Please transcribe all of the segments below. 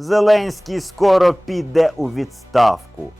Зеленський скоро піде у відставку.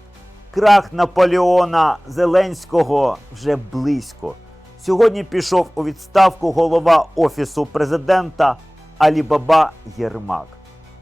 Крах Наполеона Зеленського вже близько. Сьогодні пішов у відставку голова Офісу президента Алібаба Єрмак.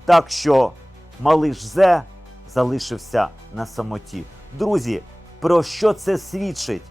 Так що малиш Зе залишився на самоті. Друзі, про що це свідчить?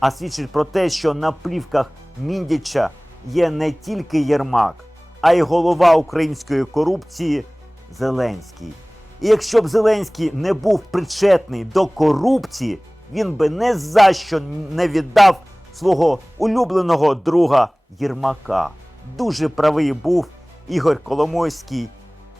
А свідчить про те, що на плівках Міндіча є не тільки Єрмак, а й голова української корупції Зеленський. І якщо б Зеленський не був причетний до корупції, він би не за що не віддав свого улюбленого друга Єрмака. Дуже правий був Ігор Коломойський,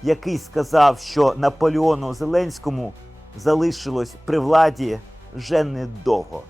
який сказав, що Наполеону Зеленському залишилось при владі вже недовго.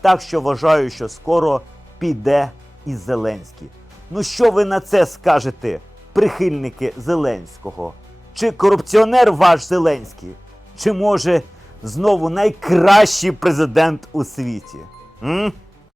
Так що вважаю, що скоро піде і Зеленський. Ну що ви на це скажете, прихильники Зеленського? Чи корупціонер ваш Зеленський? Чи може знову найкращий президент у світі? М?